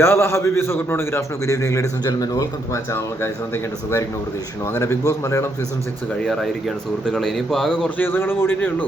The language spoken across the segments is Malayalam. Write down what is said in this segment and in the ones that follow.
യാല ഹബീബി so good morning good good evening ladies and gentlemen welcome to my channel guys എന്തൊക്കെയുണ്ട്? സുഖമായിരിക്കുന്നു പ്രതീക്ഷിക്കുന്നു. അങ്ങനെ Bigg Boss Malayalam season six കഴിയാറായിരിക്കുകയാണ് സുഹൃത്തുക്കളെ. ഇനിയിപ്പോൾ ആകെ കുറച്ച് ദിവസങ്ങളും കൂടിയിട്ടേ ഉള്ളൂ.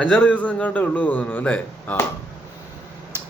അഞ്ചാറ് ദിവസം എങ്ങാണ്ടേ ഉള്ളൂ തോന്നുന്നു അല്ലേ? ആ.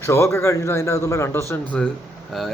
ഷോ ഒക്കെ കഴിഞ്ഞിട്ട് അതിന്റെ അകത്തുള്ള കണ്ടസ്റ്റൻസ്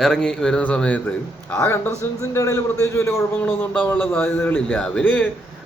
ഇറങ്ങി വരുന്ന സമയത്ത് ആ കണ്ടസ്റ്റൻസിന്റെ ഇടയിൽ പ്രത്യേകിച്ച് വലിയ കുഴപ്പങ്ങളൊന്നും ഉണ്ടാവാനുള്ള സാധ്യതകളില്ല. അവർ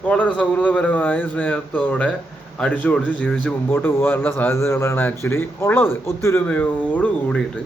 വളരെ സൗഹൃദപരമായ സ്നേഹത്തോടെ അടിച്ചു പൊളിച്ച് ജീവിച്ച് മുമ്പോട്ട് പോകാനുള്ള സാധ്യതകളാണ് ആക്ച്വലി ഉള്ളത്. ഒത്തൊരുമയോട് കൂടിയിട്ട്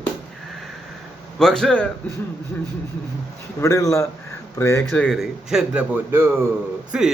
പക്ഷേ ഇവിടെയുള്ള പ്രേക്ഷകര് എന്റെ പൊന്നോ. സി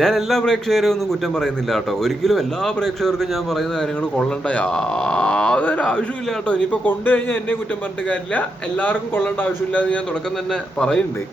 ഞാൻ എല്ലാ പ്രേക്ഷകരും ഒന്നും കുറ്റം പറയുന്നില്ല കേട്ടോ. ഒരിക്കലും എല്ലാ പ്രേക്ഷകർക്കും ഞാൻ പറയുന്ന കാര്യങ്ങൾ കൊള്ളേണ്ട യാതൊരു ആവശ്യമില്ല കേട്ടോ. ഇനിയിപ്പോൾ കൊണ്ടുകഴിഞ്ഞാൽ എന്നെ കുറ്റം പറഞ്ഞിട്ട് കാര്യമില്ല. എല്ലാവർക്കും കൊള്ളേണ്ട ആവശ്യമില്ല എന്ന് ഞാൻ തുടക്കം തന്നെ പറയുന്നുണ്ട്.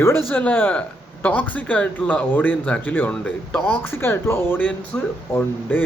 ഇവിടെ ചില ടോക്സിക് ആയിട്ടുള്ള ഓഡിയൻസ് ആക്ച്വലി ഉണ്ട്. ടോക്സിക് ആയിട്ടുള്ള ഓഡിയൻസ് ഉണ്ട്.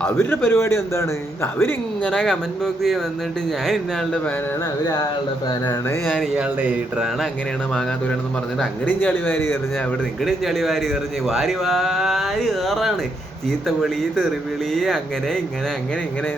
അവരുടെ പരിപാടി എന്താണ്? അവരിങ്ങനെ കമന്റ് ബോക്സിൽ വന്നിട്ട് ഞാൻ ഇന്നയാളുടെ ഫാനാണ് അവരാളുടെ ഫാനാണ് ഞാൻ ഇയാളുടെ എഡിറ്ററാണ് അങ്ങനെയാണ് മാങ്ങാത്തൂരാണെന്ന് പറഞ്ഞിട്ട് അങ്ങനെയും ചളി വാരി എറിഞ്ഞ് അവിടെ നിങ്ങളുടെയും ചളി വാരി എറിഞ്ഞ് വാരി വാരി ഏറാണ് ചീത്ത വിളി തെറി വിളി അങ്ങനെ ഇങ്ങനെ അങ്ങനെ ഇങ്ങനെ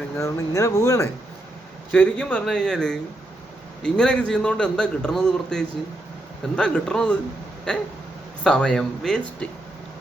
ഇങ്ങനെ പോവാണ്. ശരിക്കും പറഞ്ഞു കഴിഞ്ഞാൽ ഇങ്ങനെയൊക്കെ ചെയ്യുന്നതുകൊണ്ട് എന്താ കിട്ടണത് പ്രത്യേകിച്ച്? എന്താ കിട്ടണത്? ഏ? സമയം വേസ്റ്റ്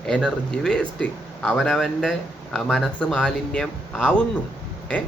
എനർജി വേസ്റ്റ് അവനവന്റെ മനസ്സ് മാലിന്യം ആവുന്നു. ഏ?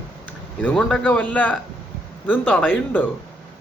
ഇതും കൊണ്ടൊക്കെ വല്ല ഇതും തടയുണ്ടോ?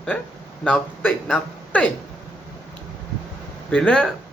ഏ? നത്തൈ നത്തൈ. പിന്നെ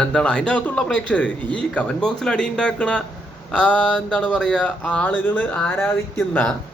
എന്താണ് അതിന്റെ അകത്തുള്ള പ്രേക്ഷകർ ഈ കമന്റ് ബോക്സിൽ അടിയുണ്ടാക്കുന്ന എന്താണ് പറയുക ആളുകൾ ആരാധിക്കുന്ന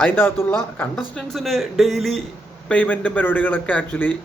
അതിന്റെ അകത്തുള്ള കണ്ടസ്റ്റൻസിന് ഡെയിലി പേയ്മെന്റും പരിപാടികളൊക്കെ ആക്ച്വലി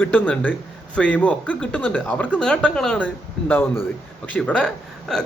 കിട്ടുന്നുണ്ട്. ഫെയിമും ഒക്കെ കിട്ടുന്നുണ്ട്. അവർക്ക് നേട്ടങ്ങളാണ് ഉണ്ടാവുന്നത്. പക്ഷെ ഇവിടെ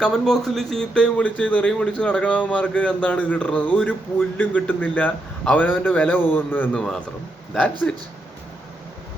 കമന്റ് ബോക്സിൽ ചീത്തയും വിളിച്ച് തെറിയും വിളിച്ച് നടക്കണവന്മാർക്ക് എന്താണ് കിട്ടുന്നത്? ഒരു പുല്ലും കിട്ടുന്നില്ല. അവനവന്റെ വില പോകുന്നു എന്ന് മാത്രം. ദാറ്റ്സ് ഇറ്റ്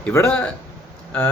ഇവിടെ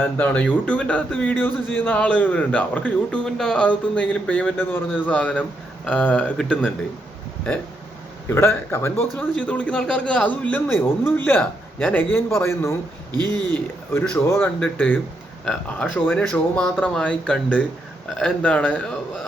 എന്താണ് യൂട്യൂബിന്റെ അകത്ത് വീഡിയോസ് ചെയ്യുന്ന ആളുകളുണ്ട്. അവർക്ക് യൂട്യൂബിന്റെ അകത്തു നിന്നെങ്കിലും പേയ്മെന്റ് എന്ന് പറഞ്ഞൊരു സാധനം കിട്ടുന്നുണ്ട്. ഏ? ഇവിടെ കമന്റ് ബോക്സിൽ വന്ന് ചീത്ത വിളിക്കുന്ന ആൾക്കാർക്ക് അതും ഇല്ലെന്ന് ഒന്നുമില്ല. ഞാൻ എഗെയിൻ പറയുന്നു ഈ ഒരു ഷോ കണ്ടിട്ട് ആ, ആ ഷോവിനെ ഷോ മാത്രമായി കണ്ട് എന്താണ്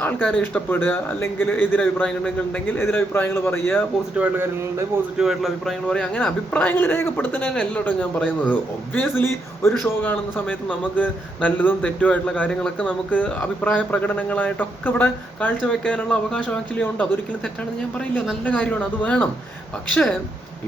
ആൾക്കാരെ ഇഷ്ടപ്പെടുക അല്ലെങ്കിൽ എതിരഭിപ്രായങ്ങൾ ഉണ്ടെങ്കിൽ എതിരഭിപ്രായങ്ങൾ പറയുക പോസിറ്റീവായിട്ടുള്ള കാര്യങ്ങളുണ്ടെങ്കിൽ പോസിറ്റീവായിട്ടുള്ള അഭിപ്രായങ്ങൾ പറയുക അങ്ങനെ അഭിപ്രായങ്ങൾ രേഖപ്പെടുത്തുന്നതിന് കേട്ടോ ഞാൻ പറയുന്നത്. ഒബ്വിയസ്ലി ഒരു ഷോ കാണുന്ന സമയത്ത് നമുക്ക് നല്ലതും തെറ്റുമായിട്ടുള്ള കാര്യങ്ങളൊക്കെ നമുക്ക് അഭിപ്രായ പ്രകടനങ്ങളായിട്ടൊക്കെ ഇവിടെ കാഴ്ചവെക്കാനുള്ള അവകാശം ആക്ച്വലി ഉണ്ട്. അതൊരിക്കലും തെറ്റാണെന്ന് ഞാൻ പറയില്ല. നല്ല കാര്യമാണ് അത് വേണം. പക്ഷേ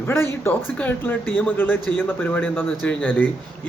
ഇവിടെ ഈ ടോക്സിക് ആയിട്ടുള്ള ടീമുകൾ ചെയ്യുന്ന പരിപാടി എന്താണെന്ന് വെച്ച് കഴിഞ്ഞാൽ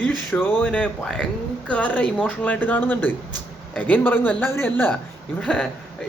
ഈ ഷോവിനെ ഭയങ്കര ഇമോഷണലായിട്ട് കാണുന്നുണ്ട്. എഗൈൻ പറയുന്നത് എല്ലാവരും അല്ല. ഇവിടെ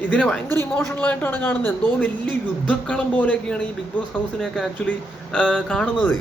ഇതിനെ ഭയങ്കര ഇമോഷണൽ ആയിട്ടാണ് കാണുന്നത്. എന്തോ വലിയ യുദ്ധക്കളം പോലെയൊക്കെയാണ് ഈ ബിഗ് ബോസ് ഹൗസിനെയൊക്കെ ആക്ച്വലി കാണുന്നത്.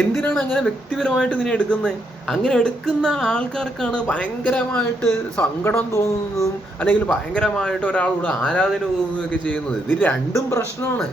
എന്തിനാണ് അങ്ങനെ വ്യക്തിപരമായിട്ട് ഇതിനെ എടുക്കുന്നത്? അങ്ങനെ എടുക്കുന്ന ആൾക്കാർക്കാണ് ഭയങ്കരമായിട്ട് സങ്കടം തോന്നുന്നതും അല്ലെങ്കിൽ ഭയങ്കരമായിട്ട് ഒരാളോട് ആരാധന തോന്നുകയൊക്കെ ചെയ്യുന്നത്. ഇത് രണ്ടും പ്രശ്നമാണ്.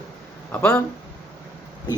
അപ്പം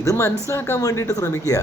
ഇത് മനസ്സിലാക്കാൻ വേണ്ടിയിട്ട് ശ്രമിക്കുക.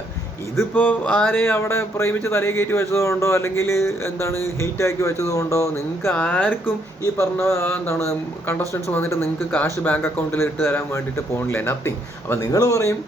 ഇതിപ്പോ ആരെ അവിടെ പ്രേമിച്ച് തലയെ കയറ്റി വെച്ചതുകൊണ്ടോ അല്ലെങ്കിൽ എന്താണ് ഹെയ്റ്റ് ആക്കി വെച്ചതുകൊണ്ടോ നിങ്ങൾക്ക് ആർക്കും ഈ പറഞ്ഞ എന്താണ് കണ്ടസ്റ്റൻസ് വന്നിട്ട് നിങ്ങൾക്ക് കാശ് ബാങ്ക് അക്കൗണ്ടിൽ ഇട്ട് തരാൻ വേണ്ടിയിട്ട് പോകണില്ല നത്തിങ് അപ്പം നിങ്ങൾ പറയും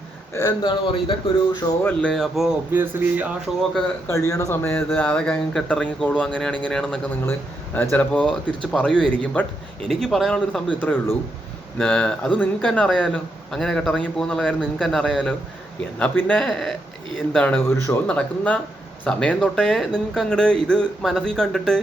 എന്താണ് പറയുക ഇതൊക്കെ ഒരു ഷോ അല്ലേ? അപ്പോൾ ഒബ്വിയസ്ലി ആ ഷോ ഒക്കെ കഴിയണ സമയത്ത് അതൊക്കെ അങ്ങ് കെട്ടിറങ്ങിക്കോളൂ. അങ്ങനെയാണ് ഇങ്ങനെയാണെന്നൊക്കെ നിങ്ങൾ ചിലപ്പോൾ തിരിച്ച് പറയുമായിരിക്കും ബട്ട് എനിക്ക് പറയാനുള്ളൊരു സംഭവം ഇത്രയേ ഉള്ളൂ. അത് നിങ്ങൾക്ക് തന്നെ അറിയാലോ. അങ്ങനെ കെട്ടിറങ്ങി പോകുന്നുള്ള കാര്യം നിങ്ങൾക്ക് തന്നെ അറിയാലോ. എന്നാൽ പിന്നെ എന്താണ് ഒരു ഷോ നടക്കുന്ന സമയം തൊട്ടേ നിങ്ങൾക്ക് അങ്ങോട്ട് ഇത് മനസ്സിൽ കണ്ടിട്ട്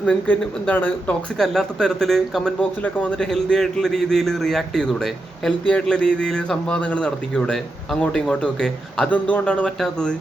നിങ്ങൾക്ക് എന്താണ് ടോക്സിക് അല്ലാത്ത തരത്തിൽ കമന്റ് ബോക്സിലൊക്കെ വന്നിട്ട് ഹെൽത്തി ആയിട്ടുള്ള രീതിയിൽ റിയാക്ട് ചെയ്തൂടെ? ഹെൽത്തി ആയിട്ടുള്ള രീതിയിൽ സംവാദങ്ങൾ നടത്തിക്കൂടെ? അങ്ങോട്ടും ഇങ്ങോട്ടും ഒക്കെ. അതെന്തുകൊണ്ടാണ് പറ്റാത്തത്?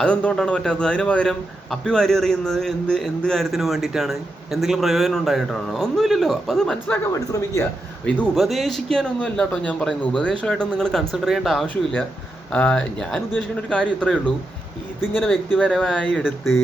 അതെന്തുകൊണ്ടാണ് പറ്റാത്തത്? അതിന് പകരം അപ്പി വാരി എറിയുന്നത് എന്ത് എന്ത് കാര്യത്തിന് വേണ്ടിയിട്ടാണ്? എന്തെങ്കിലും പ്രയോജനം ഉണ്ടായിട്ടാണോ ഒന്നുമില്ലല്ലോ. അപ്പോൾ അത് മനസ്സിലാക്കാൻ വേണ്ടി ശ്രമിക്കുക. ഇത് ഉപദേശിക്കാനൊന്നും അല്ല കേട്ടോ ഞാൻ പറയുന്നത്. ഉപദേശമായിട്ട് നിങ്ങൾ കൺസിഡർ ചെയ്യേണ്ട ആവശ്യമില്ല. ഞാൻ ഉദ്ദേശിക്കുന്ന ഒരു കാര്യം ഇത്രയേ ഉള്ളൂ. ഇതിങ്ങനെ വ്യക്തിപരമായി എടുത്ത്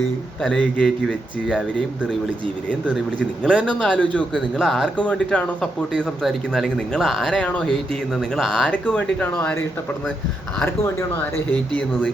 തലയിൽ കയറ്റി വെച്ച് അവരെയും തെറി വിളിച്ച് ഇവരെയും തെറി വിളിച്ച് നിങ്ങൾ തന്നെ ഒന്ന് ആലോചിച്ച് നോക്ക്. നിങ്ങൾ ആർക്ക് വേണ്ടിയിട്ടാണോ സപ്പോർട്ട് ചെയ്ത് സംസാരിക്കുന്നത്? അല്ലെങ്കിൽ നിങ്ങൾ ആരെയാണോ ഹേറ്റ് ചെയ്യുന്നത്? നിങ്ങൾ ആർക്ക് വേണ്ടിയിട്ടാണോ ആരെ ഇഷ്ടപ്പെടുന്നത്? ആർക്ക് വേണ്ടിയാണോ ആരെ ഹേറ്റ് ചെയ്യുന്നത്?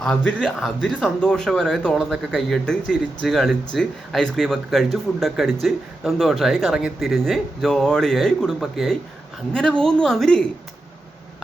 അവർ അവർ സന്തോഷപരമായി തോളത്തൊക്കെ കൈയിട്ട് ചിരിച്ച് കളിച്ച് ഐസ്ക്രീം ഒക്കെ കഴിച്ച് ഫുഡൊക്കെ അടിച്ച് സന്തോഷമായി കറങ്ങിത്തിരിഞ്ഞ് ജോളിയായി കുടുംബക്കെയായി അങ്ങനെ പോകുന്നു അവർ.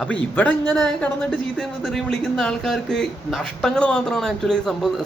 അപ്പൊ ഇവിടെ ഇങ്ങനെ കടന്നിട്ട് ചീത്തയും തെറിയും വിളിക്കുന്ന ആൾക്കാർക്ക് നഷ്ടങ്ങൾ മാത്രമാണ് ആക്ച്വലി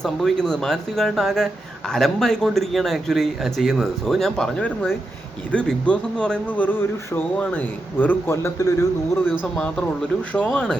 സംഭവിക്കുന്നത്. മാനസികമായിട്ട് ആകെ അലമ്പായിക്കൊണ്ടിരിക്കുകയാണ് ആക്ച്വലി ചെയ്യുന്നത്. സോ ഞാൻ പറഞ്ഞു വരുന്നത് ഇത് ബിഗ് ബോസ് എന്ന് പറയുന്നത് വെറും ഒരു ഷോ ആണ്. വെറും കൊല്ലത്തിൽ ഒരു നൂറ് ദിവസം മാത്രമുള്ളൊരു ഷോ ആണ്.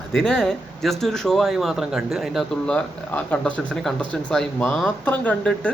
അതിനെ ജസ്റ്റ് ഒരു ഷോ ആയി മാത്രം കണ്ട് അതിന്റെ അകത്തുള്ള ആ കണ്ടസ്റ്റൻസിനെ കണ്ടസ്റ്റൻസ് ആയി മാത്രം കണ്ടിട്ട്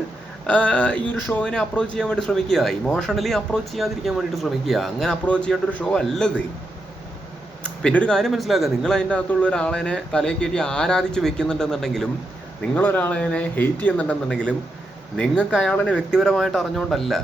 ഈ ഒരു ഷോവിനെ അപ്രോച്ച് ചെയ്യാൻ വേണ്ടി ശ്രമിക്കുക. ഇമോഷണലി അപ്രോച്ച് ചെയ്യാതിരിക്കാൻ വേണ്ടിയിട്ട് ശ്രമിക്കുക. അങ്ങനെ അപ്രോച്ച് ചെയ്യേണ്ട ഒരു ഷോ അല്ലത്. പിന്നെ ഒരു കാര്യം മനസ്സിലാക്കുക. നിങ്ങൾ അതിന്റെ അകത്തുള്ള ഒരാളെ തലയിൽ കയറ്റി ആരാധിച്ച് വെക്കുന്നുണ്ടെന്നുണ്ടെങ്കിലും നിങ്ങളൊരാളെ ഹെയ്റ്റ് ചെയ്യുന്നുണ്ടെന്നുണ്ടെങ്കിലും നിങ്ങൾക്ക് അയാളെ വ്യക്തിപരമായിട്ട് അറിഞ്ഞുകൊണ്ടല്ല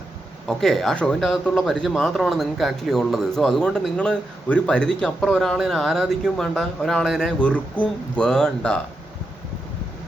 ഓക്കെ ആ ഷോയിന്റെ അകത്തുള്ള പരിചയം മാത്രമാണ് നിങ്ങൾക്ക് ആക്ച്വലി ഉള്ളത്. സോ അതുകൊണ്ട് നിങ്ങൾ ഒരു പരിധിക്ക് അപ്പുറം ഒരാളെ ആരാധിക്കും വേണ്ട ഒരാളെ വെറുക്കും വേണ്ട.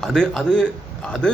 അത് അത് അത്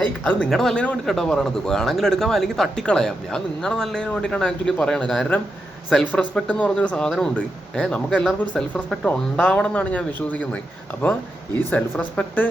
ലൈക്ക് അത് നിങ്ങളുടെ നല്ലതിന് വേണ്ടിയിട്ടാണ് പറയണത്. വേണമെങ്കിൽ എടുക്കാം അല്ലെങ്കിൽ തട്ടിക്കളയാം. ഞാൻ നിങ്ങളുടെ നല്ലതിന് വേണ്ടിയിട്ടാണ് ആക്ച്വലി പറയണത്. കാരണം സെൽഫ് റെസ്പെക്റ്റ് എന്ന് പറഞ്ഞൊരു സാധനമുണ്ട്. ഏഹ് നമുക്ക് എല്ലാവർക്കും ഒരു സെൽഫ് റെസ്പെക്റ്റ് ഉണ്ടാവണം എന്നാണ് ഞാൻ വിശ്വസിക്കുന്നത്. അപ്പോൾ ഈ സെൽഫ് റെസ്പെക്റ്റ്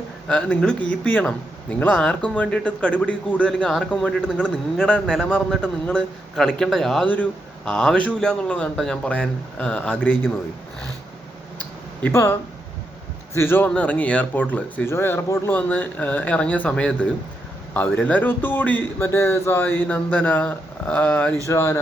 നിങ്ങൾ കീപ്പ് ചെയ്യണം. നിങ്ങൾ ആർക്കും വേണ്ടിയിട്ട് കടുപിടി കൂടുക അല്ലെങ്കിൽ ആർക്കും വേണ്ടിയിട്ട് നിങ്ങൾ നിങ്ങളുടെ നിലമറന്നിട്ട് നിങ്ങൾ കളിക്കേണ്ട യാതൊരു ആവശ്യമില്ല എന്നുള്ളതാണ് കേട്ടോ ഞാൻ പറയാൻ ആഗ്രഹിക്കുന്നത്. ഇപ്പോൾ സിജോ വന്ന് ഇറങ്ങി എയർപോർട്ടിൽ സിജോ എയർപോർട്ടിൽ വന്ന് ഇറങ്ങിയ സമയത്ത് അവരെല്ലാവരും ഒത്തുകൂടി. മറ്റേ സായി നന്ദന ഇഷാന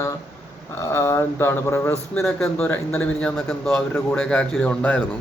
എന്താണ് പറയുക റസ്മിനൊക്കെ എന്തോ ഇന്നലെ മിനിഞ്ഞാന്നൊക്കെ എന്തോ അവരുടെ കൂടെയൊക്കെ ആക്ച്വലി ഉണ്ടായിരുന്നു.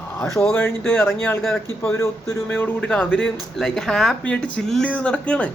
ആ ഷോ കഴിഞ്ഞിട്ട് ഇറങ്ങിയ ആൾക്കാരൊക്കെ ഇപ്പോൾ അവർ ഒത്തൊരുമയോട് കൂടിയിട്ട് അവർ ലൈക്ക് ഹാപ്പി ആയിട്ട് ചില്ല് ചെയ്ത് നടക്കുകയാണ്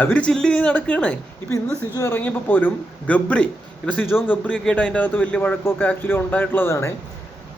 അവർ ചില്ല് ചെയ്ത് നടക്കുകയാണ് ഇപ്പം ഇന്ന് സിജു ഇറങ്ങിയപ്പോൾ പോലും ഗബ്രി ഇപ്പം സിജോയും ഗബ്രിയൊക്കെ ആയിട്ട് അതിന്റെ അകത്ത് വലിയ വഴക്കമൊക്കെ ആക്ച്വലി ഉണ്ടായിട്ടുള്ളതാണ്.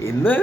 ഇന്ന്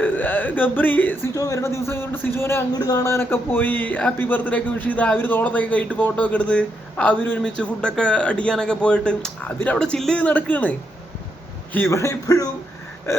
ഗബ്രി സിജോ വരുന്ന ദിവസം സിജോനെ അങ്ങോട്ട് കാണാനൊക്കെ പോയി. ഹാപ്പി ബർത്ത്ഡേ ഒക്കെ വിഷ് ചെയ്ത് അവർ തോളത്തൊക്കെ കയറ്റി ഫോട്ടോ ഒക്കെ എടുത്ത് അവർ ഒരുമിച്ച് ഫുഡൊക്കെ അടിക്കാനൊക്കെ പോയിട്ട് അവരവിടെ ചില്ല് നടക്കുകയാണ് ഇവിടെ ഇപ്പോഴും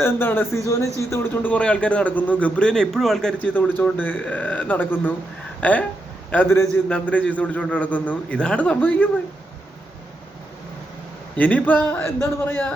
എന്താണ് സിജോനെ ചീത്ത വിളിച്ചുകൊണ്ട് കുറേ ആൾക്കാർ നടക്കുന്നു. ഗബ്രിനെ എപ്പോഴും ആൾക്കാർ ചീത്ത വിളിച്ചുകൊണ്ട് നടക്കുന്നു. ഏഹ് നന്ദിനെ നന്ദിനെ ചീത്ത വിളിച്ചുകൊണ്ട് നടക്കുന്നു. ഇതാണ് സംഭവിക്കുന്നത്. ഇനിയിപ്പ എന്താണ് പറയാ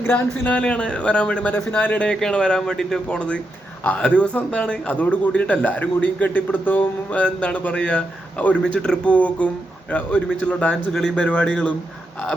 ഗ്രാൻഡ് ഫിനാലെയാണ് വരാൻ വേണ്ടി മറ്റേ ഫിനാലിടെയൊക്കെയാണ് വരാൻ വേണ്ടിയിട്ട് പോണത്. ആ ദിവസം എന്താണ്? അതോട് കൂടിയിട്ട് എല്ലാവരും കൂടിയും കെട്ടിപ്പിടുത്തവും എന്താണ് പറയുക ഒരുമിച്ച് ട്രിപ്പ് പോക്കും ഒരുമിച്ചുള്ള ഡാൻസ് കളിയും പരിപാടികളും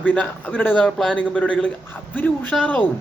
പിന്നെ അവരുടേതായ പ്ലാനിങ്ങും പരിപാടികളും അവർ ഉഷാറാവും.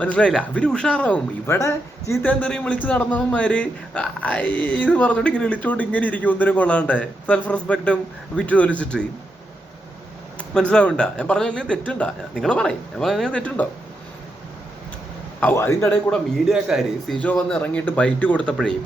മനസ്സിലായില്ല? അവർ ഉഷാറാവും. ഇവിടെ ചീത്തേന്തറിയും തെറിയും വിളിച്ച് നടന്നവന്മാര് ഇത് പറഞ്ഞിട്ട് ഇങ്ങനെ വിളിച്ചോണ്ട് ഇങ്ങനെ ഇരിക്കും ഒന്നിനും കൊള്ളാണ്ട്. സെൽഫ് റെസ്പെക്റ്റും വിറ്റ് തൊലിച്ചിട്ട് മനസ്സിലാവണ്ട? ഞാൻ പറഞ്ഞില്ലെങ്കിൽ തെറ്റുണ്ടാ. നിങ്ങൾ പറയും. ഞാൻ പറഞ്ഞാൽ തെറ്റുണ്ടോ? ഓ അതിന്റെ ഇടയിൽ കൂടെ മീഡിയക്കാർ സിജോ വന്ന് ഇറങ്ങിയിട്ട് ബൈറ്റ് കൊടുത്തപ്പോഴേ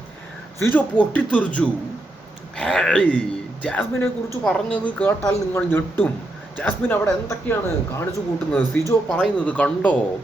സിജോ പൊട്ടിത്തെറിച്ചു. ജാസ്മിനെ കുറിച്ച് പറഞ്ഞത് കേട്ടാൽ നിങ്ങൾ ഞെട്ടും. ജാസ്മിൻ അവിടെ എന്തൊക്കെയാണ് കാണിച്ചു കൂട്ടുന്നത്? സിജോ പറയുന്നത് കണ്ടോ?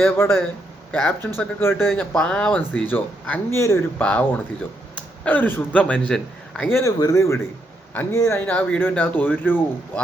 എവിടെ? ക്യാപ്ഷൻസ് ഒക്കെ കേട്ട് കഴിഞ്ഞാൽ പാവം സിജോ. അങ്ങേരെ ഒരു പാവമാണ് സിജോ. അയാളൊരു ശുദ്ധ മനുഷ്യൻ. അങ്ങനെ വെറുതെ വിട്. അങ്ങേര് അതിന് ആ വീഡിയോന്റെ അകത്ത് ഒരു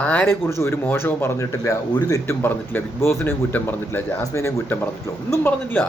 ആരെക്കുറിച്ച് ഒരു മോശവും പറഞ്ഞിട്ടില്ല ഒരു തെറ്റും പറഞ്ഞിട്ടില്ല ബിഗ് ബോസിനെയും കുറ്റം പറഞ്ഞിട്ടില്ല ജാസ്മിനെയും കുറ്റം പറഞ്ഞിട്ടില്ല ഒന്നും പറഞ്ഞിട്ടില്ല.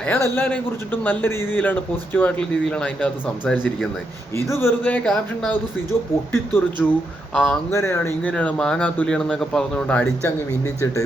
അയാൾ എല്ലാവരെയും കുറിച്ചിട്ടും നല്ല രീതിയിലാണ് പോസിറ്റീവായിട്ടുള്ള രീതിയിലാണ് അതിന്റെ അകത്ത് സംസാരിച്ചിരിക്കുന്നത്. ഇത് വെറുതെ ക്യാപ്ഷന്റെ അകത്ത് സിജോ പൊട്ടിത്തെറിച്ചു. ആ അങ്ങനെയാണ് ഇങ്ങനെയാണ് മാങ്ങാത്തുലിയാണെന്നൊക്കെ പറഞ്ഞുകൊണ്ട് അടിച്ചങ്ങ് മിന്നിച്ചിട്ട്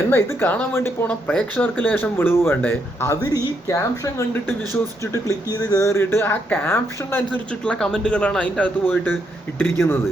എന്നാൽ ഇത് കാണാൻ വേണ്ടി പോണ പ്രേക്ഷകർക്ക് ലേശം വെളിവ് വേണ്ടേ? അവർ ഈ ക്യാപ്ഷൻ കണ്ടിട്ട് വിശ്വസിച്ചിട്ട് ക്ലിക്ക് ചെയ്ത് കയറിയിട്ട് ആ ക്യാപ്ഷൻ അനുസരിച്ചിട്ടുള്ള കമന്റുകളാണ് അതിന്റെ അകത്ത് പോയിട്ട് ഇട്ടിരിക്കുന്നത്.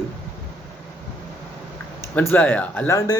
മനസ്സിലായ? അല്ലാണ്ട്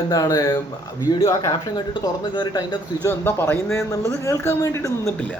എന്താണ് വീഡിയോ ആ ക്യാപ്ഷൻ കണ്ടിട്ട് തുറന്ന് കയറിയിട്ട് അതിന്റെ അകത്ത് സ്വിച്ചോ എന്താ പറയുന്നത് എന്നുള്ളത് കേൾക്കാൻ വേണ്ടിയിട്ട് നിന്നിട്ടില്ല.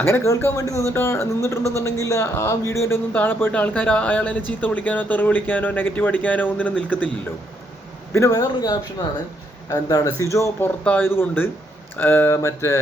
അങ്ങനെ കേൾക്കാൻ വേണ്ടി നിന്നിട്ട് നിന്നിട്ടുണ്ടെന്നുണ്ടെങ്കിൽ ആ വീഡിയോന്റെ ഒന്നും താഴെ പോയിട്ട് ആൾക്കാർ അയാളെ ചീത്ത വിളിക്കാനോ തെറി വിളിക്കാനോ നെഗറ്റീവ് അടിക്കാനോ ഒന്നിനും നിൽക്കത്തില്ലല്ലോ. പിന്നെ വേറൊരു ക്യാപ്ഷനാണ് എന്താണ്? സിജോ പുറത്തായതുകൊണ്ട് മറ്റേ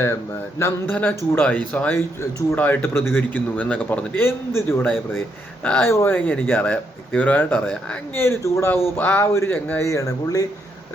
നന്ദന ചൂടായി സായി ചൂടായിട്ട് പ്രതികരിക്കുന്നു എന്നൊക്കെ പറഞ്ഞിട്ട് എന്ത് ചൂടായി പ്രതി? ആ പോയെങ്കിൽ എനിക്കറിയാം. വ്യക്തിപരമായിട്ട് അറിയാം. അങ്ങനെ ചൂടാവും ആ ഒരു ചങ്ങായിയാണ്. പുള്ളി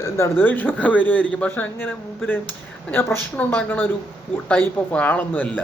എന്താണ് ദേഷ്യമൊക്കെ വരുമായിരിക്കും പക്ഷെ അങ്ങനെ മൂപ്പര് അങ്ങനെ പ്രശ്നം ഉണ്ടാക്കണ ഒരു ടൈപ്പ് ഓഫ് ആളൊന്നുമല്ല.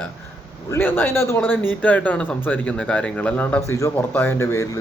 പുള്ളി ഒന്ന് അതിനകത്ത് വളരെ നീറ്റായിട്ടാണ് സംസാരിക്കുന്ന കാര്യങ്ങൾ. അല്ലാണ്ട് ആ സിജോ പുറത്തായതിന്റെ പേരിൽ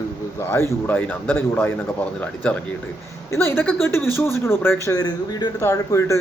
ആയി ചൂടായി നന്ദന ചൂടായി എന്നൊക്കെ പറഞ്ഞിട്ട് അടിച്ചിറക്കിയിട്ട് എന്നാൽ ഇതൊക്കെ കേട്ട് വിശ്വസിക്കണു പ്രേക്ഷകർ വീഡിയോന്റെ താഴെ പോയിട്ട്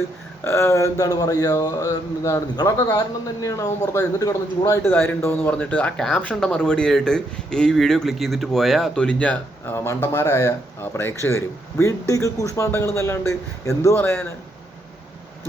എന്താണ് പറയുക എന്താണ് നിങ്ങളൊക്കെ കാരണം തന്നെയാണ് അവൻ പുറത്തായി എന്നിട്ട് കിടന്ന് ചൂടായിട്ട് കാര്യമുണ്ടോ എന്ന് പറഞ്ഞിട്ട് ആ ക്യാപ്ഷന്റെ മറുപടിയായിട്ട് ഈ വീഡിയോ ക്ലിക്ക് ചെയ്തിട്ട് പോയ തൊലിഞ്ഞ മണ്ടന്മാരായ പ്രേക്ഷകരും. വീട്ടിൽ കൂഷ്മാണ്ടങ്ങൾ എന്നല്ലാണ്ട് എന്തു പറയാനാ?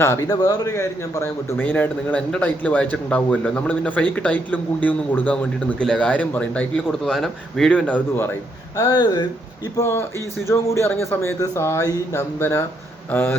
ആ പിന്നെ വേറൊരു കാര്യം ഞാൻ പറയാൻ പറ്റും. മെയിനായിട്ട് നിങ്ങൾ എന്റെ ടൈറ്റിൽ വായിച്ചിട്ടുണ്ടാവുമല്ലോ. നമ്മൾ പിന്നെ ഫേക്ക് ടൈറ്റിലും കൂടിയൊന്നും കൊടുക്കാൻ വേണ്ടിയിട്ട് നിൽക്കില്ല. കാര്യം പറയും. ടൈറ്റിൽ കൊടുത്ത സാധനം വീഡിയോന്റെ അത് പറയും. അതായത് ഇപ്പോൾ ഈ സിജോ കൂടി ഇറങ്ങിയ സമയത്ത് സായി നന്ദന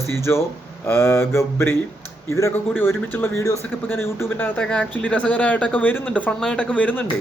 സിജോ ഗബ്രി ഇവരൊക്കെ കൂടി ഒരുമിച്ചുള്ള വീഡിയോസ് ഒക്കെ ഇപ്പൊ ഇങ്ങനെ യൂട്യൂബിന്റെ അകത്തൊക്കെ ആക്ച്വലി രസകരമായിട്ടൊക്കെ വരുന്നുണ്ട്. ഫണ്ണായിട്ടൊക്കെ വരുന്നുണ്ട്.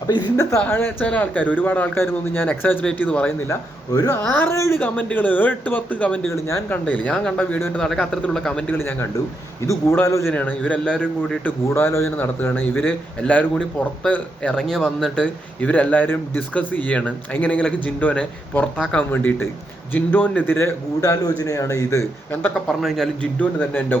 അപ്പൊ ഇതിന്റെ താഴെ ചില ആൾക്കാർ ഒരുപാട് ആൾക്കാർ ഒന്നും ഞാൻ എക്സാജറേറ്റ് ചെയ്ത് പറയുന്നില്ല. ഒരു ആറേഴ് കമന്റുകൾ എട്ട് പത്ത് കമന്റുകൾ ഞാൻ കണ്ടില്ല ഞാൻ കണ്ട വീഡിയോന്റെ താഴെ അത്തരത്തിലുള്ള കമന്റുകൾ ഞാൻ കണ്ടു. ഇത് ഗൂഢാലോചനയാണ്. ഇവരെല്ലാവരും കൂടിയിട്ട് ഗൂഢാലോചന നടത്തുകയാണ്. ഇവർ എല്ലാവരും കൂടി പുറത്ത് ഇറങ്ങി വന്നിട്ട് ഇവരെല്ലാവരും ഡിസ്കസ് ചെയ്യാണ്. എങ്ങനെയെങ്കിലൊക്കെ ജിൻഡോനെ പുറത്താക്കാൻ വേണ്ടിയിട്ട്. ജിൻഡോനെതിരെ ഗൂഢാലോചനയാണ് ഇത്. എന്തൊക്കെ പറഞ്ഞു കഴിഞ്ഞാലും ജിൻഡോന് തന്നെ എന്റെ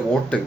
വോട്ട്.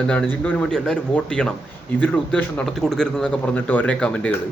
എന്താണ്? ജിൻഡോന് വേണ്ടി എല്ലാവരും വോട്ട് ചെയ്യണം. ഇവരുടെ ഉദ്ദേശം നടത്തി കൊടുക്കരുതെന്നൊക്കെ പറഞ്ഞിട്ട് ഒരേ കമന്റുകൾ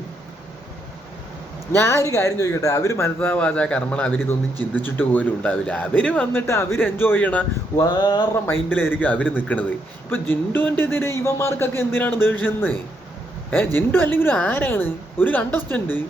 ഞാനൊരു കാര്യം ചോദിക്കട്ടെ? അവർ മനസ്സാവാച കർമ്മണ അവരിതൊന്നും ചിന്തിച്ചിട്ട് പോലും ഉണ്ടാവില്ല. അവർ വന്നിട്ട് അവർ എൻജോയ് ചെയ്യണ വേറെ മൈൻഡിലായിരിക്കും അവർ നിൽക്കുന്നത് ഇപ്പൊ ജിൻഡുവിന്റെ എതിരെ ഇവന്മാർക്കൊക്കെ എന്തിനാണ് ദേഷ്യെന്ന്? ഏ ജിൻഡു അല്ലെങ്കിൽ ആരാണ്? ഒരു കണ്ടസ്റ്റന്റ്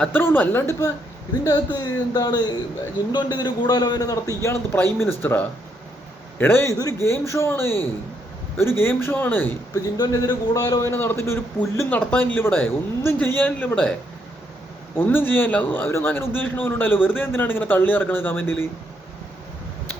അത്രേ ഉള്ളൂ. അല്ലാണ്ട് ഇപ്പൊ ഇതിന്റെ അകത്ത് എന്താണ്? ജിൻഡുവിന്റെ എതിരെ ഗൂഢാലോചന നടത്തി ഇയാളെന്ത് പ്രൈം മിനിസ്റ്ററാ എടേ ഇതൊരു ഗെയിം ഷോ ആണ്. ഒരു ഗെയിം ഷോ ആണ്. ഇപ്പൊ ജിൻഡോന്റെ എതിരെ ഗൂഢാലോചന നടത്തിയിട്ട് ഒരു പുല്ലും നടത്താനില്ല ഇവിടെ. ഒന്നും ചെയ്യാനില്ല ഇവിടെ. ഒന്നും ചെയ്യാനില്ല. അത് അവരൊന്നും അങ്ങനെ ഉദ്ദേശിക്കണ പോലും ഉണ്ടാവില്ല. വെറുതെ എന്തിനാണ് ഇങ്ങനെ തള്ളി ഇറക്കണത് കമന്റിൽ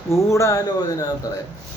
ഗൂഢാലോചന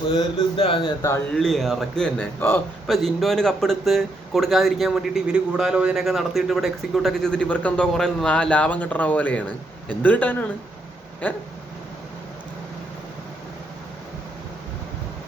വെറുതെ അങ്ങനെ തള്ളി ഇറക്കുക തന്നെ ഓ ഇപ്പൊ ജിൻഡോന് കപ്പെടുത്ത് കൊടുക്കാതിരിക്കാൻ വേണ്ടിയിട്ട് ഇവർ ഗൂഢാലോചനയൊക്കെ നടത്തിയിട്ട് ഇവിടെ എക്സിക്യൂട്ട് ഒക്കെ ചെയ്തിട്ട് ഇവർക്ക് എന്തോ കുറെ ലാഭം കിട്ടണ പോലെയാണ്. എന്ത് കിട്ടാനാണ്?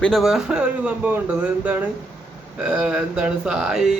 പിന്നെ വേറെ ഒരു സംഭവം ഉണ്ട്. എന്താണ്? എന്താണ്? സായി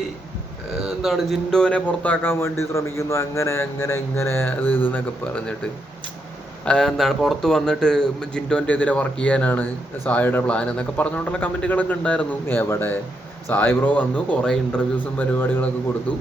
എന്താണ് ജിൻഡോനെ പുറത്താക്കാൻ വേണ്ടി ശ്രമിക്കുന്നു അങ്ങനെ അങ്ങനെ ഇങ്ങനെ അത് ഇത് എന്നൊക്കെ പറഞ്ഞിട്ട്. എന്താണ് പുറത്ത് വന്നിട്ട് ജിൻഡോന്റെ എതിരെ വർക്ക് ചെയ്യാനാണ് സായിയുടെ പ്ലാൻ എന്നൊക്കെ പറഞ്ഞുകൊണ്ടുള്ള കമന്റുകളൊക്കെ ഉണ്ടായിരുന്നു. എവിടെ? സായി ബ്രോ വന്നു കുറേ ഇന്റർവ്യൂസും പരിപാടികളൊക്കെ കൊടുത്തു.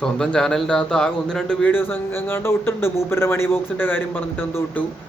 സ്വന്തം ചാനലിന്റെ അകത്ത് ആകെ ഒന്ന് രണ്ട് വീഡിയോസ് എങ്ങാണ്ട് വിട്ടിട്ടുണ്ട് മൂപ്പരുടെ മണി ബോക്സിന്റെ കാര്യം പറഞ്ഞിട്ട് എന്തോ വിട്ടു ആ,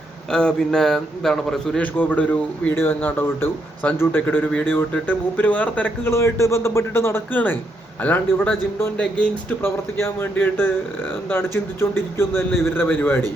പിന്നെ എന്താണ് പറയുക സുരേഷ് ഗോപിയുടെ ഒരു വീഡിയോ എങ്ങാണ്ടോ ഇട്ടു. സഞ്ജു ടെക്കിയുടെ ഒരു വീഡിയോ ഇട്ടിട്ട് മൂപ്പര് വേറെ തിരക്കുകളുമായിട്ട് ബന്ധപ്പെട്ടിട്ട് നടക്കുകയാണ്. അല്ലാണ്ട് ഇവിടെ ജിൻഡോന്റെ അഗെയിൻസ്റ്റ് പ്രവർത്തിക്കാൻ വേണ്ടിയിട്ട് എന്താണ് ചിന്തിച്ചുകൊണ്ടിരിക്കുന്നതല്ല ഇവരുടെ പരിപാടി?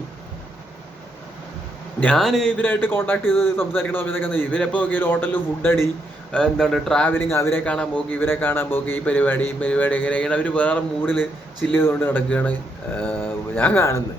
ഞാൻ ഇവരായിട്ട് കോണ്ടാക്ട് ചെയ്ത് സംസാരിക്കുന്ന സമയത്തൊക്കെ എന്താ, ഇവരെപ്പോ നോക്കിയാലും ഹോട്ടലിൽ ഫുഡ് അടി എന്താണ് ട്രാവലിങ് അവരെ കാണാൻ പോക്ക് ഇവരെ കാണാൻ പോക്ക് ഈ പരിപാടി ഈ പരിപാടി എങ്ങനെയാണ് അവർ വേറെ മൂഡിൽ ചില്ല് ചെയ്തുകൊണ്ട് നടക്കുകയാണ് ഞാൻ കാണുന്നത്.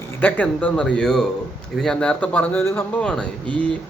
ഇതൊക്കെ എന്താണെന്നറിയോ ഇത് ഞാൻ നേരത്തെ പറഞ്ഞ ഒരു സംഭവമാണ്. ഈ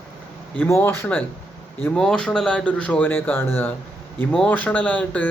ഇമോഷണൽ ഒരു ഷോവിനെ കാണുക ഇമോഷണൽ ആയിട്ട്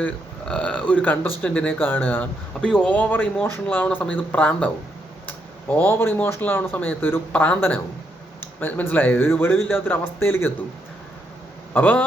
ഒരു കണ്ടസ്റ്റന്റിനെ കാണുക അപ്പോൾ ഈ ഓവർ ഇമോഷണൽ ആവുന്ന സമയത്ത് പ്രാന്താവും. ഓവർ ഇമോഷണൽ ആവുന്ന സമയത്ത് ഒരു പ്രാന്തനാവും. മനസ്സിലായി മനസ്സിലായോ? ഒരു വെളിവില്ലാത്തൊരു അവസ്ഥയിലേക്ക് എത്തും. അപ്പോൾ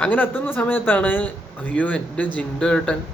അങ്ങനെ എത്തുന്ന സമയത്താണ് അയ്യോ എന്റെ ജിൻഡേട്ടൻ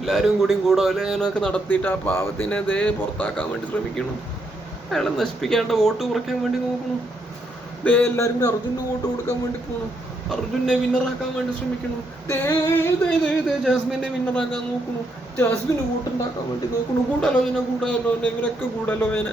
എല്ലാവരും കൂടിയും കൂടോലയൊക്കെ നടത്തിയിട്ട് ആ പാവത്തിനെ ദേ പുറത്താക്കാൻ വേണ്ടി ശ്രമിക്കണം അയാളെ നശിപ്പിക്കാണ്ട് വോട്ട് കുറയ്ക്കാൻ വേണ്ടി നോക്കണം ദേ എല്ലാവരും കൂടി അർജുന് വോട്ട് കൊടുക്കാൻ വേണ്ടി പോകണം അർജുനെ വിന്നറാക്കാൻ വേണ്ടി ശ്രമിക്കണം ദേ ദേ ദേ ദേ ജാസ്മിനെ വിന്നറാക്കാൻ നോക്കുന്നു. ജാസ്മിന് കൂട്ടുണ്ടാക്കാൻ വേണ്ടി നോക്കുന്നു. കൂടാലോചന കൂടാലോചന ഇവരൊക്കെ കൂടാലോചന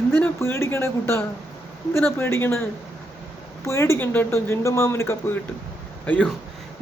എന്തിനാ പേടിക്കണേ കുട്ടാ? എന്തിനാ പേടിക്കണേ? പേടിക്കണ്ട കേട്ടോ ജിൻഡോ കപ്പ് കിട്ടും അയ്യോ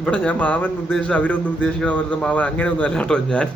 ഇവിടെ ഞാൻ മാമൻ ഉദ്ദേശിച്ച അവരൊന്നും ഉദ്ദേശിക്കണ പോലത്തെ മാമൻ അങ്ങനെയൊന്നും അല്ല കേട്ടോ ഞാൻ.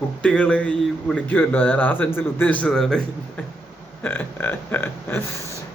കുട്ടികൾ ഈ വിളിക്കുമല്ലോ ഞാൻ ആ സെൻസിൽ ഉദ്ദേശിച്ചതാണ്.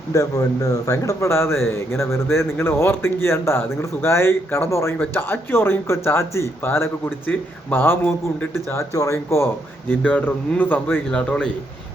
എന്റെ പൊന്ന് സങ്കടപ്പെടാതെ. ഇങ്ങനെ വെറുതെ നിങ്ങൾ ഓവർ തിങ്ക് ചെയ്യണ്ട നിങ്ങൾ സുഖമായി കടന്നുറങ്ങിക്കോ. ചാച്ചി ഉറങ്ങിക്കോ ചാച്ചി. പാലൊക്കെ കുടിച്ച് മാമൂക്ക് ഉണ്ടിട്ട് ചാച്ചി ഉറങ്ങിക്കോ. ജിൻഡോയുടെ ഒന്നും സംഭവിക്കില്ല കേട്ടോളേ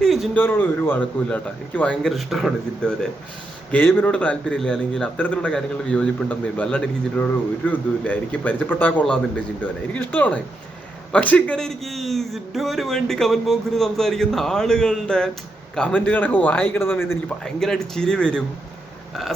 ഈ ജിൻഡോനോട് ഒരു വഴക്കുമില്ല കേട്ടോ എനിക്ക് ഭയങ്കര ഇഷ്ടമാണ് ജിൻഡോനെ. ഗെയിമിനോട് താല്പര്യമില്ല. അല്ലെങ്കിൽ അത്തരത്തിലുള്ള കാര്യങ്ങളിൽ വിയോജിപ്പുണ്ടെന്നേ ഉള്ളൂ. അല്ലാണ്ട് എനിക്ക് ജിൻഡോനോട് ഒരു ഇതുമില്ല. എനിക്ക് പരിചയപ്പെട്ടാൽ കൊള്ളാമെന്നുണ്ട് ജിൻഡോനെ. എനിക്ക് ഇഷ്ടമാണ്. പക്ഷെ ഇങ്ങനെ എനിക്ക് ഈ ജിൻഡോന് വേണ്ടി കമന്റ് ബോക്സിൽ സംസാരിക്കുന്ന ആളുകളുടെ കമന്റുകളൊക്കെ വായിക്കുന്ന സമയത്ത് എനിക്ക് ഭയങ്കരമായിട്ട് ചിരി വരും.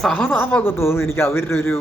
സഹതാപമൊക്കെ തോന്നും എനിക്ക് അവരുടെ ഒരു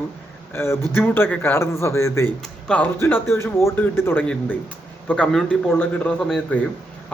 ബുദ്ധിമുട്ടൊക്കെ കാണുന്ന സമയത്ത്. ഇപ്പൊ അർജുൻ അത്യാവശ്യം വോട്ട് കിട്ടി തുടങ്ങിയിട്ടുണ്ട്. ഇപ്പൊ കമ്മ്യൂണിറ്റി പോളിലൊക്കെ കിട്ടുന്ന സമയത്ത്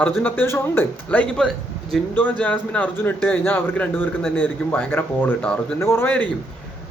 അർജുൻ അത്യാവശ്യം ഉണ്ട്. ലൈക്ക് ഇപ്പൊ ജിൻഡോ ജാസ്മിൻ അർജുൻ ഇട്ട് കഴിഞ്ഞാൽ അവർക്ക് രണ്ടുപേർക്കും തന്നെ ആയിരിക്കും ഭയങ്കര പോൾ കിട്ടുക അർജുന് കുറവായിരിക്കും.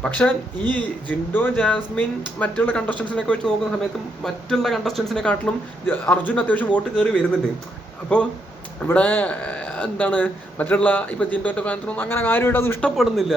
പക്ഷെ ഈ ജിൻഡോ ജാസ്മിൻ മറ്റുള്ള കണ്ടസ്റ്റൻസിനൊക്കെ വെച്ച് നോക്കുന്ന സമയത്ത് മറ്റുള്ള കണ്ടസ്റ്റൻസിനെ കാട്ടിലും അർജുൻ അത്യാവശ്യം വോട്ട് കയറി വരുന്നുണ്ട്. അപ്പോൾ ഇവിടെ എന്താണ് മറ്റുള്ള ഇപ്പൊ ജിൻഡോന്റെ ഫാൻസിനൊന്നും അങ്ങനെ കാര്യമായിട്ട് അത് ഇഷ്ടപ്പെടുന്നില്ല.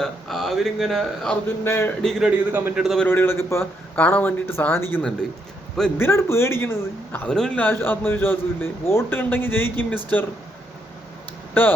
അവരിങ്ങനെ അർജുനെ ഡിഗ്രേഡ് ചെയ്ത് കമന്റ് എടുത്ത പരിപാടികളൊക്കെ ഇപ്പൊ കാണാൻ വേണ്ടിയിട്ട് സാധിക്കുന്നുണ്ട്. അപ്പൊ എന്തിനാണ് പേടിക്കുന്നത് അവനും ആത്മവിശ്വാസമില്ലേ വോട്ട് ഉണ്ടെങ്കിൽ ജയിക്കും മിസ്റ്റർ ട്ടാ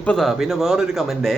ഇപ്പതാ പിന്നെ വേറൊരു കമന്റ്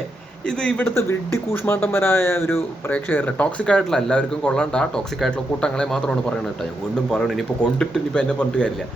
ഇത് ഇവിടുത്തെ വിഡ്ഢി കൂഷ്മാണ്ടന്മാരായ ഒരു പ്രേക്ഷകരുടെ ടോക്സിക് ആയിട്ടുള്ള എല്ലാവർക്കും കൊള്ളണ്ട ടോക്സിക് ആയിട്ടുള്ള കൂട്ടങ്ങളെ മാത്രമാണ് പറയുന്നത് കേട്ടോ ഞാൻ വീണ്ടും പറയണം. ഇനിയിപ്പോൾ കൊണ്ടിട്ട് ഇനിയിപ്പോൾ എന്നെ പറഞ്ഞിട്ട് കാര്യമില്ല.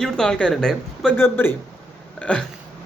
ഇവിടുത്തെ ആൾക്കാരുണ്ട്. ഇപ്പൊ ഗബ്രി.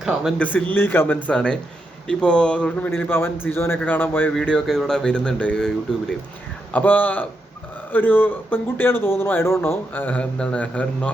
കമന്റ് സില്ലി കമൻസ് ആണ്. ഇപ്പോൾ സോഷ്യൽ മീഡിയയിൽ ഇപ്പോൾ അവൻ സിജോനൊക്കെ കാണാൻ പോയ വീഡിയോ ഒക്കെ ഇവിടെ വരുന്നുണ്ട് യൂട്യൂബിൽ അപ്പോൾ ഒരു പെൺകുട്ടിയാണ് തോന്നുന്നു ഐ ഡോണ്ട് നോ എന്താണ് her no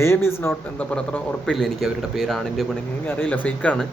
name is not എന്താ പറയുക അത്ര ഉറപ്പില്ല എനിക്ക് അവരുടെ പേര് ആണിന്റെ പെണ്ണിന് എനിക്ക് അറിയില്ല ഫേക്കാണ്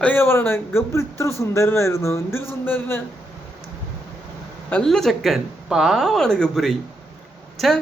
അതിങ്ങനെ പറയണേ ഗബ്രി ഇത്ര സുന്ദരനായിരുന്നു എന്തൊരു സുന്ദരന? നല്ല ചെക്കൻ പാവാണ് ഗബ്രി. ഛേ.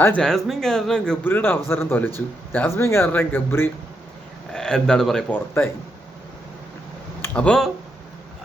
ആ ജാസ്മിൻ കാരണം ഗബ്രിയുടെ അവസരം തൊലച്ചു. ജാസ്മിൻ കാരണം ഗബ്രി എന്താണ് പറയുക പുറത്തായി. അപ്പോൾ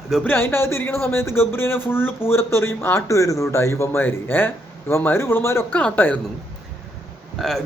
ഗബ്രി അതിന്റെ അകത്ത് ഇരിക്കുന്ന സമയത്ത് ഗബ്രിനെ ഫുള്ള് പൂരത്തെറിയും ആട്ടുമായിരുന്നു കേട്ടോ ഇവന്മാർ ഏ? ഇവന്മാർ ഒക്കെ ആട്ടായിരുന്നു.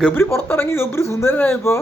ഗബ്രി പുറത്തിറങ്ങി ഗബ്രി സുന്ദരനായപ്പോൾ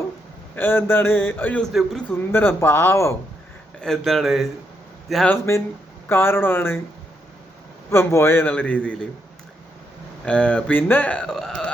എന്താണ്? അയ്യോ ഗബ്രി സുന്ദരൻ പാവം. എന്താണ്? ജാസ്മിൻ കാരണമാണ് ഇപ്പം പോയെന്നുള്ള രീതിയിൽ പിന്നെ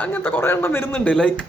അങ്ങനത്തെ കുറേ എണ്ണം വരുന്നുണ്ട്. ലൈക്ക്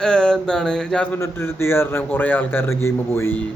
എന്താണ് ജാസ്മിൻ ഒരു കാരണം കുറേ ആൾക്കാരുടെ ഗെയിം പോയി.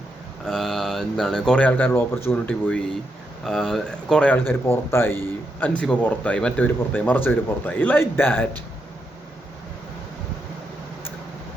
എന്താണ് കുറേ ആൾക്കാരുടെ ഓപ്പർച്യൂണിറ്റി പോയി. കുറെ ആൾക്കാർ പുറത്തായി. അൻസിബ പുറത്തായി മറ്റവർ പുറത്തായി മറിച്ചവർ പുറത്തായി. ലൈക്ക് ദാറ്റ്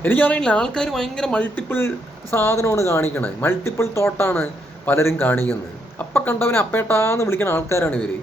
എനിക്കറിയില്ല ആൾക്കാർ ഭയങ്കര മൾട്ടിപ്പിൾ സാധനമാണ് കാണിക്കണത് മൾട്ടിപ്പിൾ തോട്ടാണ് പലരും കാണിക്കുന്നത്. അപ്പം കണ്ടവനെ അപ്പേട്ടാന്ന് വിളിക്കുന്ന ആൾക്കാരാണ് ഇവർ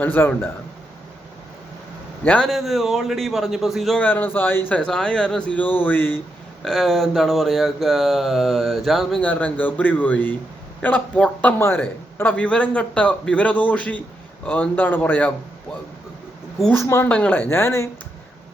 മനസ്സിലാവണ്ട ഞാനത് ഓൾറെഡി പറഞ്ഞു ഇപ്പോൾ സിജോ കാരണം സായി സായി- കാരണം സിജോ പോയി എന്താണ് പറയുക ജാസ്മിൻ കാരണം ഗബ്രി പോയി. എടാ പൊട്ടന്മാരെ എടാ വിവരം കെട്ട വിവരദോഷി എന്താണ് പറയുക കൂഷ്മാണ്ടങ്ങളെ ഞാൻ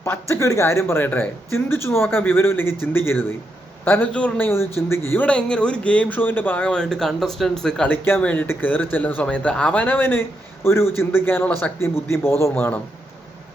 പച്ചയ്ക്ക് ഒരു കാര്യം പറയട്ടെ. ചിന്തിച്ചു നോക്കാൻ വിവരമില്ലെങ്കിൽ ചിന്തിക്കരുത്. തലച്ചോറുണ്ടെങ്കിൽ ഒന്ന് ചിന്തിക്കുക ഇവിടെ എങ്ങനെ ഒരു ഗെയിം ഷോയിന്റെ ഭാഗമായിട്ട് കണ്ടസ്റ്റൻസ് കളിക്കാൻ വേണ്ടിയിട്ട് കയറി ചെല്ലുന്ന സമയത്ത് അവനവന് ഒരു ചിന്തിക്കാനുള്ള ശക്തിയും ബുദ്ധിയും ബോധവും വേണം.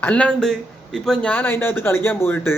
അല്ലാണ്ട് ഇപ്പൊ ഞാൻ അതിന്റെ അകത്ത് കളിക്കാൻ പോയിട്ട്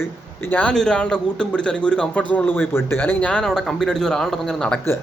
ഞാൻ ഒരാളുടെ കൂട്ടും പിടിച്ച് അല്ലെങ്കിൽ ഒരു കംഫർട്ട് സോണിൽ പോയി പെട്ട് അല്ലെങ്കിൽ ഞാൻ അവിടെ കമ്പനി അടിച്ച് ഒരാളുടെ ഒപ്പം ഇങ്ങനെ നടക്കുക.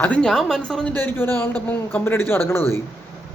അത് ഞാൻ മനസ്സറിഞ്ഞിട്ടായിരിക്കും ഒരാളുടെ ഒപ്പം കമ്പനി അടിച്ച് നടക്കുന്നത്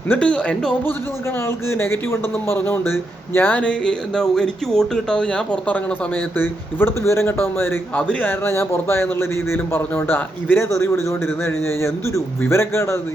എന്നിട്ട് എന്റെ ഓപ്പോസിറ്റ് നിൽക്കുന്ന ആൾക്ക് നെഗറ്റീവ് ഉണ്ടെന്നും പറഞ്ഞുകൊണ്ട് ഞാൻ എന്താ എനിക്ക് വോട്ട് കിട്ടാതെ ഞാൻ പുറത്തിറങ്ങുന്ന സമയത്ത് ഇവിടുത്തെ വിവരം കെട്ടവന്മാർ അവർ കാരണം ഞാൻ പുറത്തായെന്നുള്ള രീതിയിലും പറഞ്ഞുകൊണ്ട് ഇവരെ തെറി വിളിച്ചുകൊണ്ടിരുന്ന് കഴിഞ്ഞ് കഴിഞ്ഞാൽ എന്തൊരു വിവരക്കേടാത്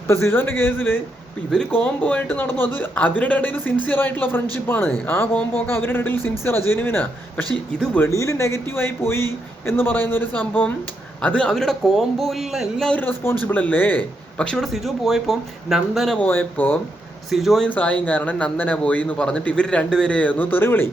ഇപ്പൊ സിജോന്റെ കേസിൽ ഇവർ കോംബോ ആയിട്ട് നടന്നു. അത് അവരുടെ ഇടയിൽ സിൻസിയർ ആയിട്ടുള്ള ഫ്രണ്ട്ഷിപ്പാണ് ആ കോംബോ ഒക്കെ അവരുടെ ഇടയിൽ സിൻസിയർ ജെനുവിനാ പക്ഷെ ഇത് വെളിയിൽ നെഗറ്റീവായി പോയി എന്ന് പറയുന്ന ഒരു സംഭവം അത് അവരുടെ കോംബോയിലുള്ള എല്ലാവരും റെസ്പോൺസിബിൾ അല്ലേ? പക്ഷെ ഇവിടെ സിജു പോയപ്പോൾ നന്ദന പോയപ്പോൾ സിജോയും സായും കാരണം നന്ദന പോയി എന്ന് പറഞ്ഞിട്ട് ഇവർ രണ്ടുപേരെയായിരുന്നു തെറിവിളി.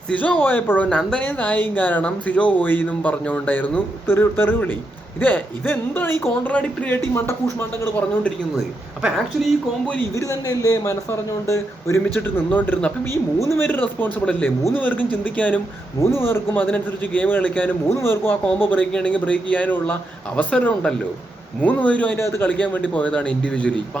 സിജോ പോയപ്പോഴോ നന്ദനയും സായും കാരണം സിജോ പോയി എന്നും പറഞ്ഞുകൊണ്ടായിരുന്നു തെറി തെറിവിളി. ഇത് ഇതെന്താണ് ഈ കോൺട്രാഡിക്ടറി ആയിട്ട് ഈ മണ്ടക്കൂഷ്മാണ്ടങ്ങൾ പറഞ്ഞുകൊണ്ടിരിക്കുന്നത് അപ്പൊ ആക്ച്വലി ഈ കോമ്പോയിൽ ഇവർ തന്നെയല്ലേ മനസ്സറിഞ്ഞുകൊണ്ട് ഒരുമിച്ചിട്ട് നിന്നുകൊണ്ടിരുന്നത് അപ്പം ഈ മൂന്ന് പേര് റെസ്പോൺസിബിൾ അല്ലേ? മൂന്ന് പേർക്കും ചിന്തിക്കാനും മൂന്ന് പേർക്കും അതിനനുസരിച്ച് ഗെയിം കളിക്കാനും മൂന്ന് പേർക്കും ആ കോമ്പോ ബ്രേക്ക് ചെയ്യണമെങ്കിൽ ബ്രേക്ക് ചെയ്യാനുള്ള അവസരം ഉണ്ടല്ലോ. മൂന്ന് പേരും അതിന്റെ അകത്ത് കളിക്കാൻ വേണ്ടി പോയതാണ് ഇൻഡിവിജ്വലി അപ്പം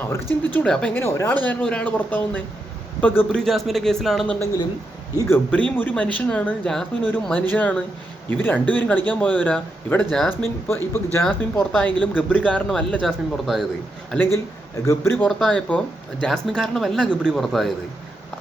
അവർക്ക് ചിന്തിച്ചൂടെ? അപ്പം എങ്ങനെ ഒരാൾ കാരണം ഒരാൾ പുറത്താവുന്നേ? ഇപ്പം ഗബ്രി ജാസ്മിന്റെ കേസിലാണെന്നുണ്ടെങ്കിലും ഈ ഗബ്രിയും ഒരു മനുഷ്യനാണ് ജാസ്മിൻ ഒരു മനുഷ്യനാണ്. ഇവർ രണ്ടുപേരും കളിക്കാൻ പോയവരാ. ഇവിടെ ജാസ്മിൻ ഇപ്പൊ ഇപ്പൊ ജാസ്മിൻ പുറത്തായെങ്കിലും ഗബ്രി കാരണമല്ല ജാസ്മിൻ പുറത്തായത്. അല്ലെങ്കിൽ ഗബ്രി പുറത്തായപ്പോൾ ജാസ്മിൻ കാരണമല്ല ഗബ്രി പുറത്തായത്.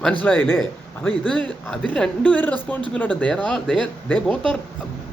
മനസ്സിലായില്ലേ? അപ്പൊ ഇത് അവർ രണ്ടുപേരും റെസ്പോൺസിബിൾ ആണ്. They are they both are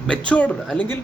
matured അല്ലെങ്കിൽ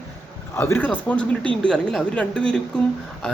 അവർക്ക് റെസ്പോൺസിബിലിറ്റി ഉണ്ട്. അല്ലെങ്കിൽ അവർ രണ്ടുപേർക്കും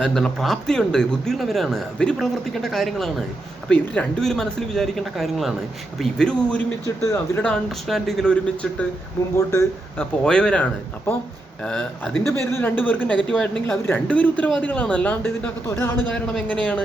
എന്താണ് പ്രാപ്തിയുണ്ട്. ബുദ്ധിയുള്ളവരാണ്. അവർ പ്രവർത്തിക്കേണ്ട കാര്യങ്ങളാണ്. അപ്പോൾ ഇവർ രണ്ടുപേരും മനസ്സിൽ വിചാരിക്കേണ്ട കാര്യങ്ങളാണ്. അപ്പോൾ ഇവർ ഒരുമിച്ചിട്ട് അവരുടെ അണ്ടർസ്റ്റാൻഡിങ്ങിൽ ഒരുമിച്ചിട്ട് മുമ്പോട്ട് പോയവരാണ്. അപ്പോൾ അതിന്റെ പേരിൽ രണ്ടുപേർക്ക് നെഗറ്റീവ് ആയിട്ടുണ്ടെങ്കിൽ അവർ രണ്ടുപേരും ഉത്തരവാദികളാണ്. അല്ലാണ്ട് ഇതിന്റെ അകത്ത് ഒരാൾ കാരണം എങ്ങനെയാണ്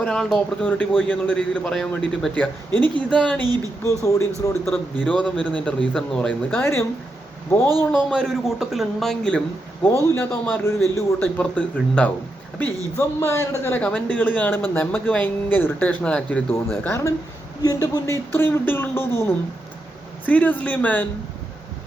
ഒരാളുടെ ഓപ്പർച്യൂണിറ്റി പോയി എന്നുള്ള രീതിയിൽ പറയാൻ വേണ്ടിയിട്ട് പറ്റുക. എനിക്ക് ഇതാണ് ഈ ബിഗ് ബോസ് ഓഡിയൻസിനോട് ഇത്ര വിരോധം വരുന്നതിന്റെ റീസൺ എന്ന് പറയുന്നത്. കാര്യം ബോധമുള്ളവന്മാർ ഒരു കൂട്ടത്തിൽ ഉണ്ടെങ്കിലും ബോധമില്ലാത്തവന്മാരുടെ ഒരു വലിയ കൂട്ടം ഇപ്പുറത്ത് ഉണ്ടാവും. അപ്പൊ ഇവന്മാരുടെ ചില കമന്റുകൾ കാണുമ്പോൾ നമുക്ക് ഭയങ്കര ഇറിറ്റേഷനാണ് ആക്ച്വലി തോന്നുക. കാരണം എന്റെ പൊന്നെ ഇത്രയും വിട്ടുകളുണ്ടോ തോന്നും. സീരിയസ്ലി മാൻ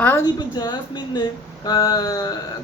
ആദ്യം ഇപ്പം ജാസ്മിന്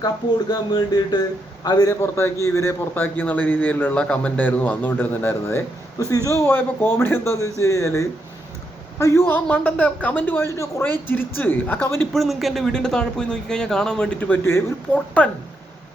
കപ്പ് കൊടുക്കാൻ വേണ്ടിയിട്ട് അവരെ പുറത്താക്കി ഇവരെ പുറത്താക്കി എന്നുള്ള രീതിയിലുള്ള കമന്റ് ആയിരുന്നു വന്നുകൊണ്ടിരുന്നുണ്ടായിരുന്നത്. ഇപ്പൊ സിജോ പോയപ്പോൾ കോമഡി എന്താന്ന് വെച്ച് കഴിഞ്ഞാൽ അയ്യോ ആ മണ്ടന്റെ കമന്റ് വായിച്ചിട്ട് കുറേ ചിരിച്ച്. ആ കമന്റ് ഇപ്പോഴും നിങ്ങൾക്ക് എന്റെ വീടിന്റെ താഴെ പോയി നോക്കി കഴിഞ്ഞാൽ കാണാൻ വേണ്ടിയിട്ട് പറ്റുമേ ഒരു പൊട്ടൻ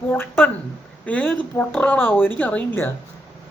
പൊട്ടൻ. ഏത് പൊട്ടറാണാവോ? എനിക്കറിയില്ല.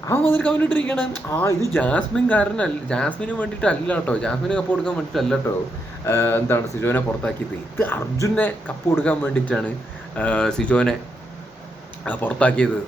ആ മാതിരി കമന്റ് ഇട്ടിരിക്കണേ ആ ഇത് ജാസ്മിൻ കാരനല്ല ജാസ്മിന് വേണ്ടിയിട്ടല്ല കേട്ടോ. ജാസ്മിന് കപ്പ് കൊടുക്കാൻ വേണ്ടിയിട്ടല്ല കേട്ടോ. എന്താണ് സിജോനെ പുറത്താക്കിയത്? ഇത് അർജുനെ കപ്പ് കൊടുക്കാൻ വേണ്ടിയിട്ടാണ് സിജോനെ പുറത്താക്കിയത്.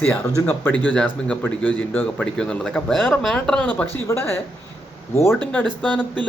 സി അർജുൻ കപ്പടിക്കോ ജാസ്മിൻ കപ്പടിക്കോ ജിൻഡോ കപ്പടിക്കോ എന്നുള്ളതൊക്കെ വേറെ മാറ്ററാണ് പക്ഷെ ഇവിടെ വോട്ടിന്റെ അടിസ്ഥാനത്തിൽ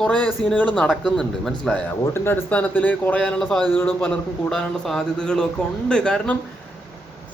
കുറേ സീനുകൾ നടക്കുന്നുണ്ട്. മനസ്സിലായ? വോട്ടിന്റെ അടിസ്ഥാനത്തിൽ കുറയാനുള്ള സാധ്യതകളും പലർക്കും കൂടാനുള്ള സാധ്യതകളും ഒക്കെ ഉണ്ട്. കാരണം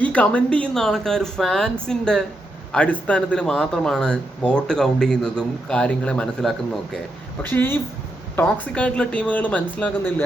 ഈ കമന്റ് ചെയ്യുന്ന ആൾക്കാർ ഫാൻസിന്റെ അടിസ്ഥാനത്തിൽ മാത്രമാണ് വോട്ട് കൗണ്ട് ചെയ്യുന്നതും കാര്യങ്ങളെ മനസ്സിലാക്കുന്നതും ഒക്കെ. പക്ഷേ ഈ ടോക്സിക് ആയിട്ടുള്ള ടീമുകൾ മനസ്സിലാക്കുന്നില്ല.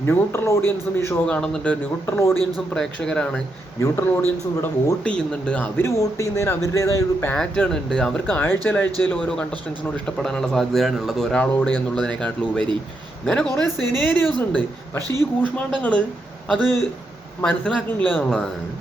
ന്യൂട്രൽ ഓഡിയൻസും ഈ ഷോ കാണുന്നുണ്ട്. ന്യൂട്രൽ ഓഡിയൻസും പ്രേക്ഷകരാണ്. ന്യൂട്രൽ ഓഡിയൻസും ഇവിടെ വോട്ട് ചെയ്യുന്നുണ്ട്. അവർ വോട്ട് ചെയ്യുന്നതിന് അവരുടേതായ ഒരു പാറ്റേൺ ഉണ്ട്. അവർക്ക് ആഴ്ചയിൽ ഓരോ കണ്ടസ്റ്റൻസിനോട് ഇഷ്ടപ്പെടാനുള്ള സാധ്യതയാണ് ഉള്ളത്. ഒരാളോട് എന്നുള്ളതിനെക്കാട്ടിലും ഉപരി. ഇങ്ങനെ കുറേ സെനേരിയോസ് ഉണ്ട്. പക്ഷേ ഈ കൂഷ്മാണ്ഡങ്ങൾ അത് മനസ്സിലാക്കുന്നില്ല എന്നുള്ളതാണ്.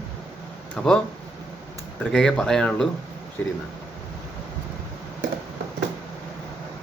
അപ്പോൾ ഇത്രയൊക്കെ പറയാനുള്ളൂ. ശരി എന്നാൽ